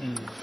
嗯。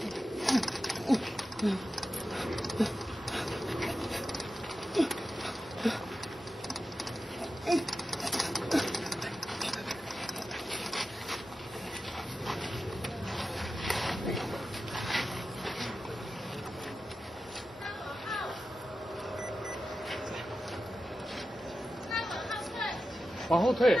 往后退。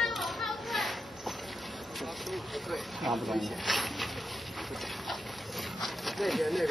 拿不动。那边那边，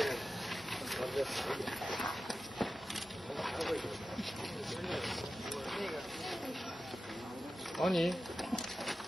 王妮，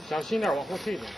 小心点，往后退一点。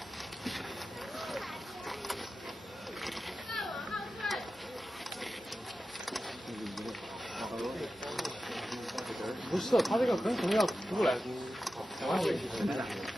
不是，他这个很可能要出来。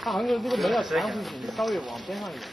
他好像这个门要藏出去，稍微往边上一点。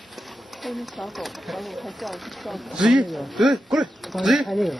那小狗，小狗快叫叫。子怡，子怡过来，子怡。拍那个。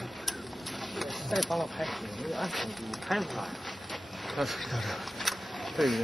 再帮我拍，那个按拍不出来。他睡着了。对对。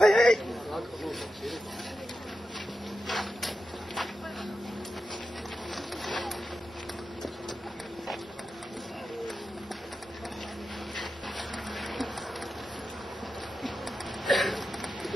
哎哎。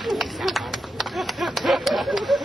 Ha ha ha ha!